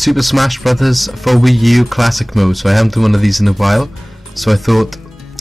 Super Smash Brothers for Wii U Classic Mode. So I haven't done one of these in a while. So I thought,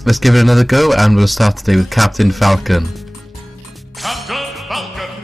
let's give it another go, and we'll start today with Captain Falcon. Captain Falcon.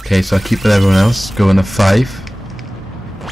Okay, so I keep with everyone else, going a 5.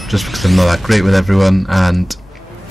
Just because I'm not that great with everyone, and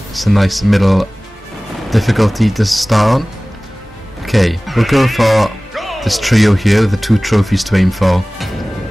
it's a nice middle difficulty to start on. Okay, we'll go for this trio here, the two trophies to aim for,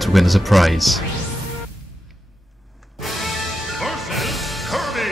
to win as a prize. versus Kirby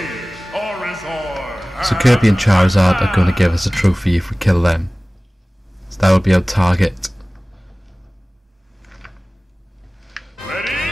Charizard. So Kirby and Charizard are going to give us a trophy if we kill them. So that will be our target.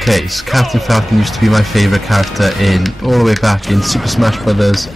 Okay, so Captain Falcon used to be my favourite character in all the way back in Super Smash Bros.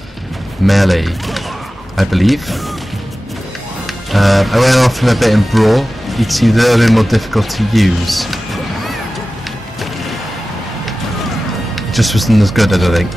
Melee, I believe. Um, I went off him a bit in Brawl. He'd seemed a little bit more difficult to use. Just wasn't as good, as I don't think.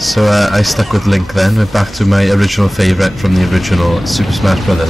So uh, I stuck with Link then. We're back to my original favourite from the original Super Smash Bros.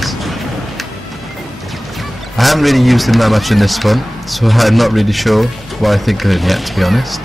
I haven't really used him that much in this one, so I'm not really sure what I think of him yet, to be honest.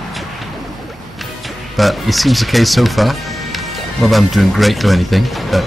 But he seems okay so far. Not that I'm doing great or anything, but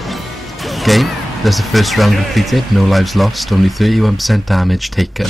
game. There's the first round completed, no lives lost, only 31% damage taken.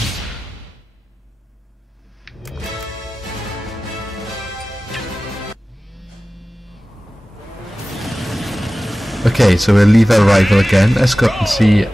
Okay, so we'll leave our rival again. Let's go up and see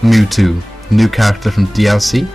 Mewtwo, new character from DLC.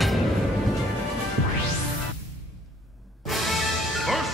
Versus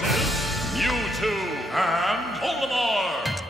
Mewtwo and Olimar.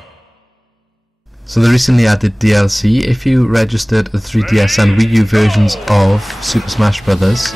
So they recently added DLC. If you registered the 3DS and Wii U versions of Super Smash Bros.,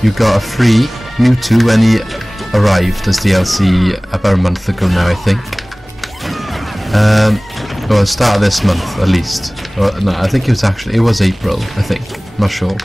you got a free Mewtwo when he arrived as DLC about a month ago now, I think. Um, well, start of this month at least. Or, no, I think it was actually it was April. I think, not sure.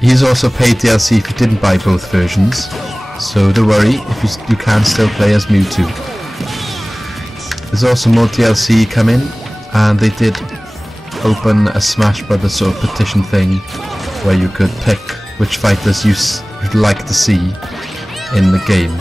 He's also paid DLC if you didn't buy both versions, so don't worry if you, you can still play as Mewtwo. There's also more DLC coming, and they did open a Smash Brothers sort of petition thing where you could pick which fighters you'd like to see in the game.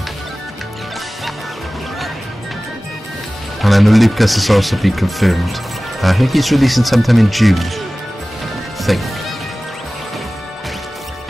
And I know Lucas has also been confirmed. I think he's releasing sometime in June. I think.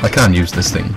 I can't use this thing.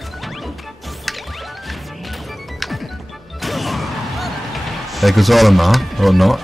There goes Olimar, or not.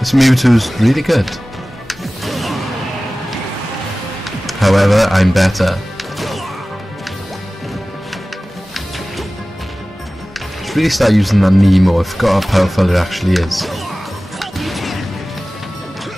This Mewtwo's really good. However, I'm better. Really start using that Nemo, I forgot how powerful it actually is.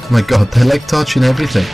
Oh my god, they're like touching everything.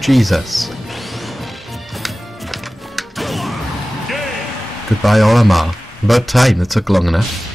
Jesus. Goodbye Olimar. About time, it took long enough.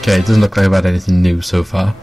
Okay, it doesn't look like I've had anything new so far.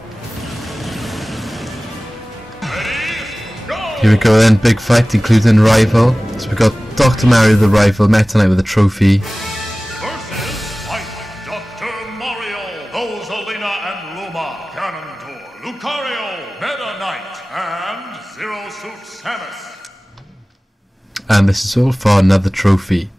Here we go then, big fight including rival. So we got Dr. Mario the rival, Meta Knight with a trophy. Versus Fight Dr. Mario, Rosalina and Luma, Lucario, Meta Knight, and Zero Suit Samus. And this is all for another trophy.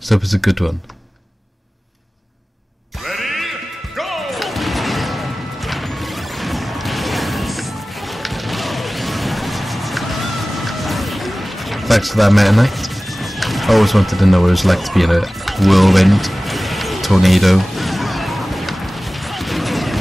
So it was a good one. Thanks for that Meta Knight. I always wanted to know what it was like to be in a whirlwind, tornado.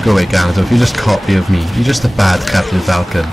Go away Ganondorf, you're just a copy of me. You're just a bad Captain Falcon.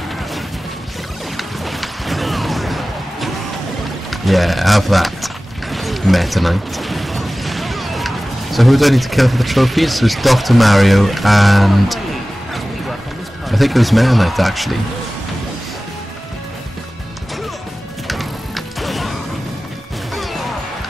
Yeah, have that. Meta Knight. So who do I need to kill for the trophies? It was Dr. Mario and... I think it was Meta Knight actually.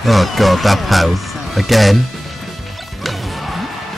Oh god, that pow. Again.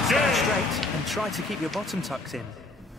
Stand straight and try to keep your bottom tucked in.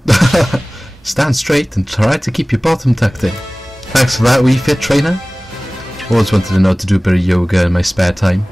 Stand straight and try to keep your bottom tucked in. Thanks for that, Wii Fit Trainer. Always wanted to know to do a bit of yoga in my spare time.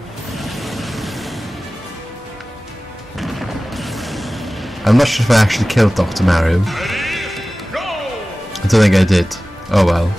I'm not sure if I actually killed Dr. Mario. I don't think I did. Oh well.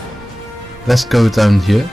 Let's go down here.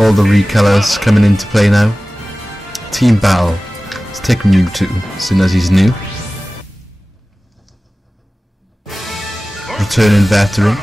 All the recolors coming into play now. Team battle. Let's take Mewtwo, seeing as he's new. Returning veteran.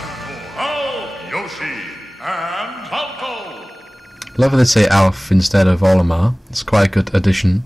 Love how they say Alph instead of Olimar. It's quite a good addition.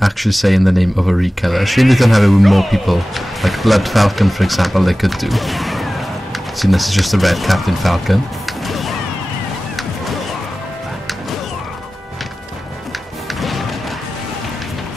Actually saying the name of a recolor. Shame they don't have it with more people. Like Blood Falcon, for example, they could do. Seeing this is just a red Captain Falcon.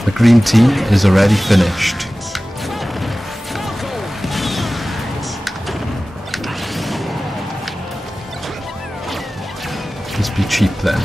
The green team is already finished. Just be cheap then.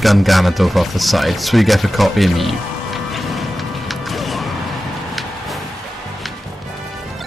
Gun Ganondorf off the side, so you get a copy of me.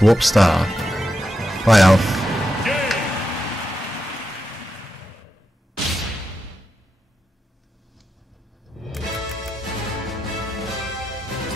Warp Star. Bye Alph.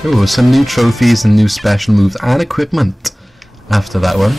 Ooh, some new trophies and new special moves and equipment after that one.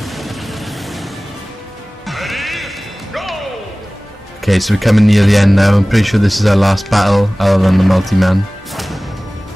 Okay, so we're coming near the end now. I'm pretty sure this is our last battle, other than the multi-man.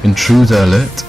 Intruder alert.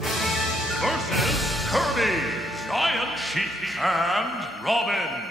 Versus Kirby, Giant Sheik, and Robin.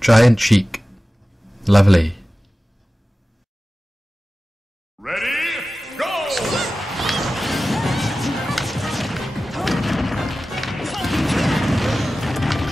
Giant Sheik. Lovely.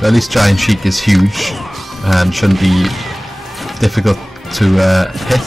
At least Giant Sheik is huge and shouldn't be difficult to uh, hit.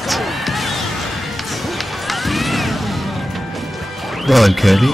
Well done Kirby.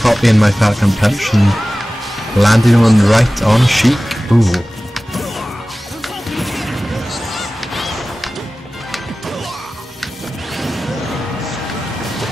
Copying my Falcon Punch and landing one right on Sheik. Ooh.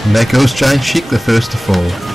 And there goes Giant Sheik, the first to fall.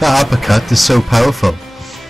That uppercut is so powerful.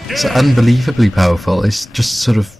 It's unbelievably powerful. It's just sort of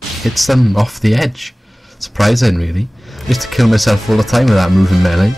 hits them off the edge. Surprising, really. I used to kill myself all the time with that move in melee.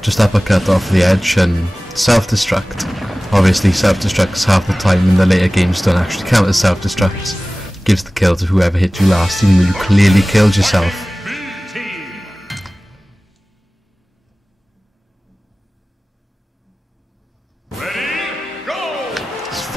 Just uppercut off the edge and self-destruct. Obviously, self-destructs half the time in the later games don't actually count as self-destructs. Gives the kill to whoever hit you last, even though you clearly killed yourself.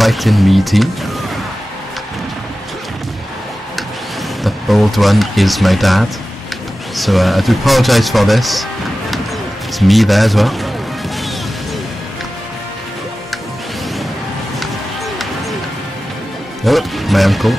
It's fighting me team. The bold one is my dad. So uh, I do apologise for this. It's me there as well. Oh, my uncle.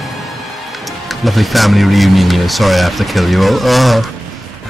Lovely family reunion here. Sorry I have to kill you all. Oh.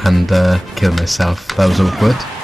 And uh, kill myself. That was awkward.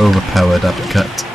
Overpowered uppercut.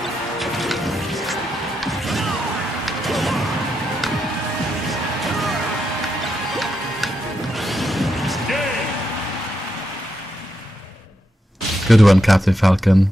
Good one, Captain Falcon.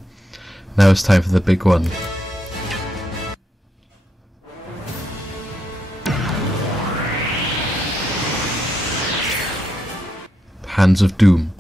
Now it's time for the big one. Hands of Doom.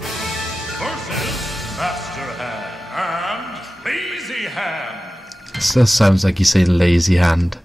Still sounds like you say lazy hand.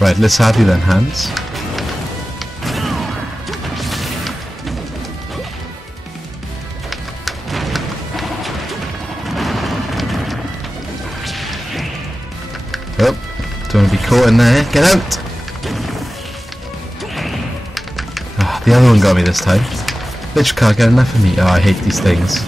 Right, let's have you then, Hans. Oh, don't want to be caught in there. Get out! Ah, the other one got me this time. Bitch can't get enough of me. Oh, I hate these things.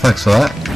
Thanks for that.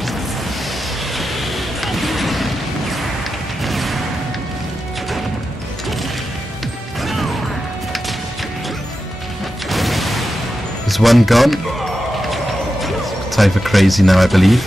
One gone. Time for crazy now, I believe.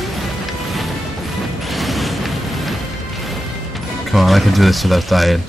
Come on, I can do this without dying.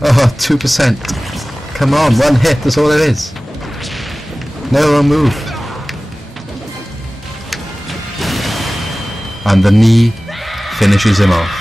Oh, 2%. Come on, one hit, that's all it is. No, move. And the knee finishes him off.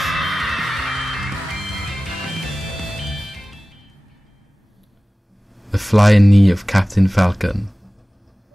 Flying knee of Captain Falcon.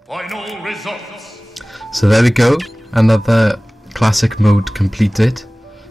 Final results. So there we go, another classic mode completed.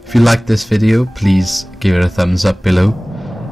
If you like this video, please give it a thumbs up below.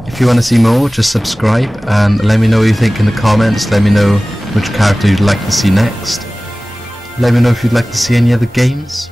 If you want to see more, just subscribe and let me know what you think in the comments. Let me know which character you'd like to see next. Let me know if you'd like to see any other games.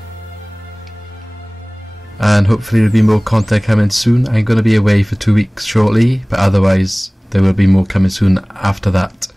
And hopefully there'll be more content coming soon. I'm going to be away for two weeks shortly, but otherwise there will be more coming soon after that.